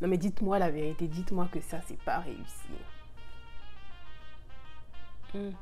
Non mais dites-moi la vérité, dites-moi que ça c'est pas réussi. Hmm.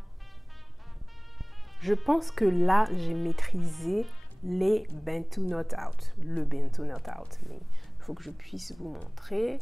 Je pense que là j'ai maîtrisé les Bantu Not Out, le Bantu Not Out. Mais il faut que je puisse vous montrer.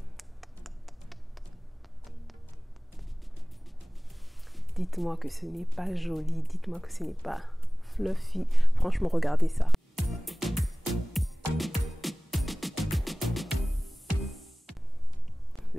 Dites-moi que ce n'est pas joli, dites-moi que ce n'est pas fluffy. Franchement, regardez ça.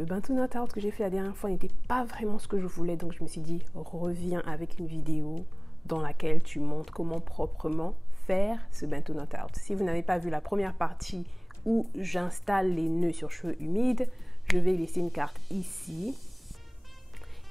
Bantu Not Out que j'ai fait la dernière fois n'était pas vraiment ce que je voulais, donc je me suis dit, reviens avec une vidéo dans laquelle tu montres comment proprement faire ce Bantu Not Out. Si vous n'avez pas vu la première partie où j'installe les nœuds sur cheveux humides, je vais laisser une carte ici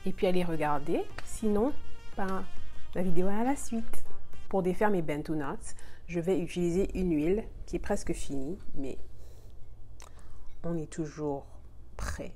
et puis aller regarder. Sinon, ben, la vidéo est à la suite. Pour défaire mes bento nuts, je vais utiliser une huile qui est presque finie, mais on est toujours prêt,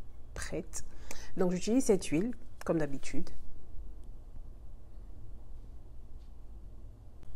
Donc j'utilise cette huile, comme d'habitude.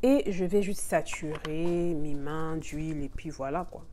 Et je vais juste saturer mes mains d'huile et puis voilà quoi.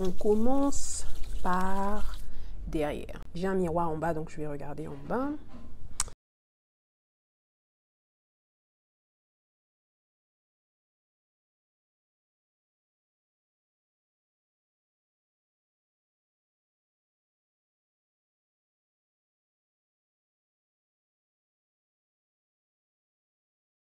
On commence par derrière. J'ai un miroir en bas, donc je vais regarder en bas.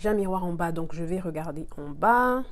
J'ai un miroir en bas, donc je vais regarder en bas.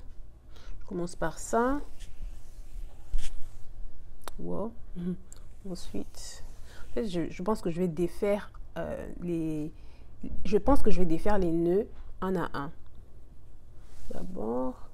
Je commence par ça. Wow. Ensuite, je, pense que je vais défaire euh, les. Je pense que je vais défaire les nœuds un à un. D'abord,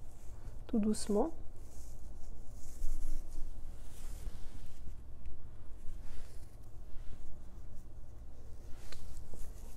tout doucement.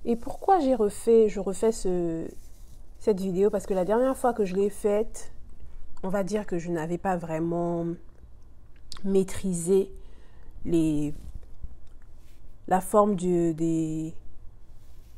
Et pourquoi j'ai refait, je refais ce, cette vidéo Parce que la dernière fois que je l'ai faite, on va dire que je n'avais pas vraiment maîtriser les, la forme des,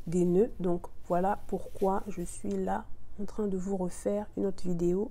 des nœuds. Donc voilà pourquoi je suis là en train de vous refaire une autre vidéo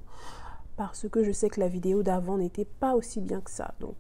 parce que je sais que la vidéo d'avant n'était pas aussi bien que ça. Donc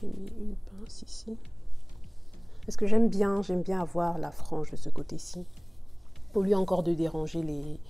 j'ai mis une pince ici. Parce que j'aime bien, j'aime bien avoir la frange de ce côté-ci. Au lieu encore de déranger les,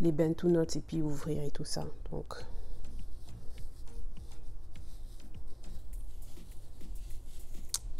les bento notes et puis ouvrir et tout ça. Donc,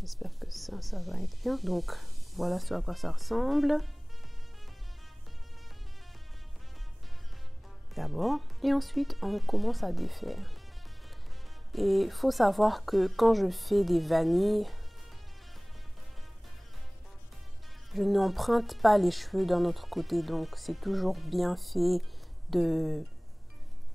j'espère que ça, ça va être bien. Donc, voilà ce à quoi ça ressemble. D'abord. Et ensuite, on commence à défaire. Et il faut savoir que quand je fais des vanilles, je n'emprunte pas les cheveux d'un autre côté. Donc c'est toujours bien fait de,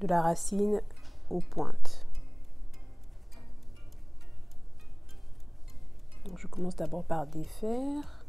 de la racine aux pointes. Donc je commence d'abord par défaire.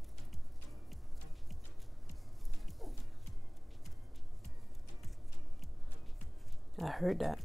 I heard that.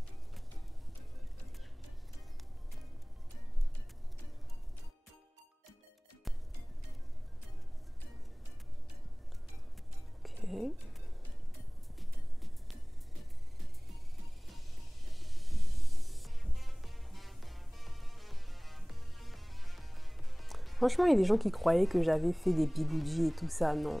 Franchement, il y a des gens qui croyaient que j'avais fait des bigoudis et tout ça. Non.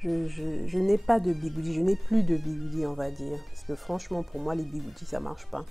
Je, n'ai pas de bigoudis. Je n'ai plus de bigoudis, on va dire. Parce que franchement, pour moi, les bigoudis, ça marche pas.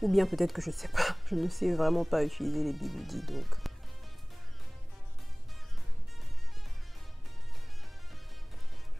Ou bien peut-être que je sais pas. Je ne sais vraiment pas utiliser les bigoudis. Donc.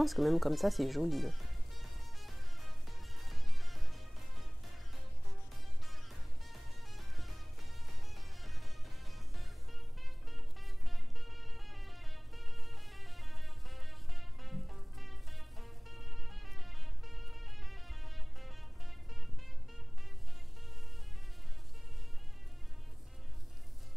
Pense que même comme ça, c'est joli.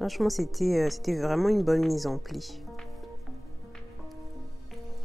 Franchement, c'était euh, c'était vraiment une bonne mise en pli.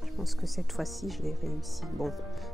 Je pense que cette fois-ci, je l'ai réussi. Bon,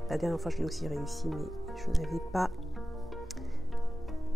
la dernière fois, je l'ai aussi réussi, mais je n'avais pas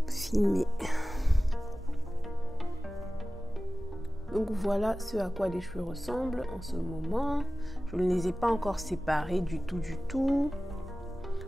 filmé. Donc voilà ce à quoi les cheveux ressemblent en ce moment. Je ne les ai pas encore séparés du tout, du tout.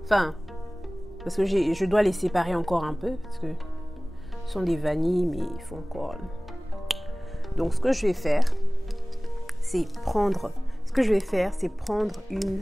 Enfin, parce que je dois les séparer encore un peu, parce que ce sont des vanilles, mais il faut encore... Donc ce que je vais faire, c'est prendre... Ce que je vais faire, c'est prendre une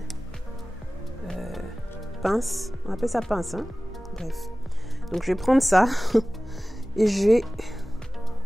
euh, pince. On appelle ça pince, hein Bref. Donc je vais prendre ça et je vais...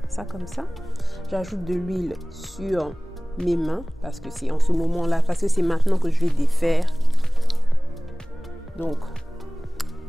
Ça comme ça. J'ajoute de l'huile sur mes mains parce que c'est en ce moment-là, parce que c'est maintenant que je vais défaire. Donc,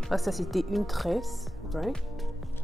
ça c'était une tresse, right?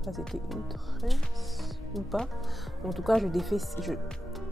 Ça c'était une tresse ou pas. En tout cas, je défais, je,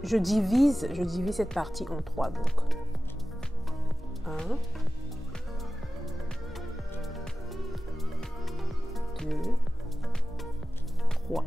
je divise, je divise cette partie en trois. Donc, un, deux, trois.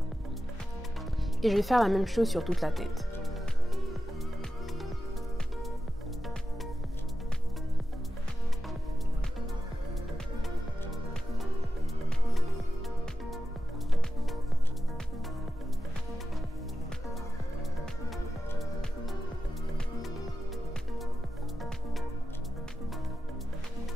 Et je vais faire la même chose sur toute la tête.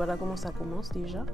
Voilà comment ça commence déjà.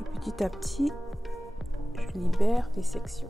Et petit à petit, je libère des sections.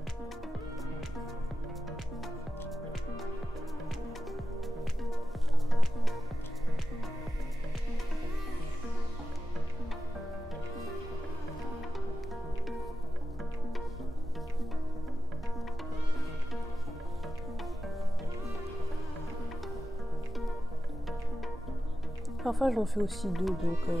Parfois j'en fais aussi deux, donc euh,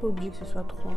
pas obligé que ce soit trois.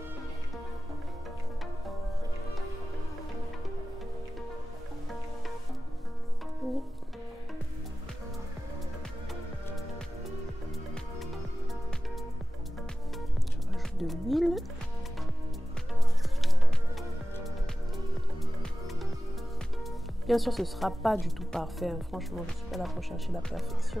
Bien sûr, ce ne sera pas du tout parfait. Hein. Franchement, je ne suis pas là pour chercher la perfection.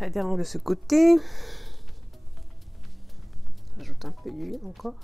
La dernière de ce côté. Ajoute un peu d'huile encore.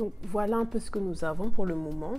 Donc voilà un peu ce que nous avons pour le moment.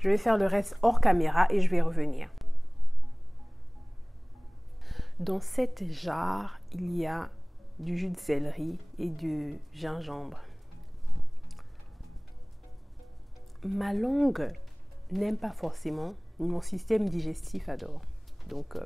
Je vais faire le reste hors caméra et je vais revenir. Dans cette jarre, il y a du jus de céleri et du gingembre. Ma langue n'aime pas forcément, mon système digestif adore. Donc euh,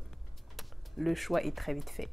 le choix est très vite fait.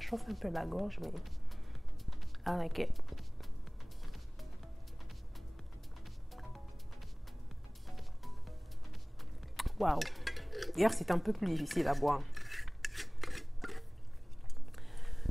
Chauffe un peu la gorge, mais I like. Waouh! Hier, c'était un peu plus difficile à boire.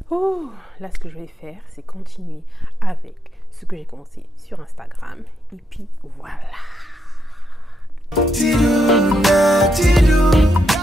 Oh, là, ce que je vais faire, c'est continuer avec ce que j'ai commencé sur Instagram. Et puis, voilà.